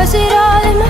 was it all in my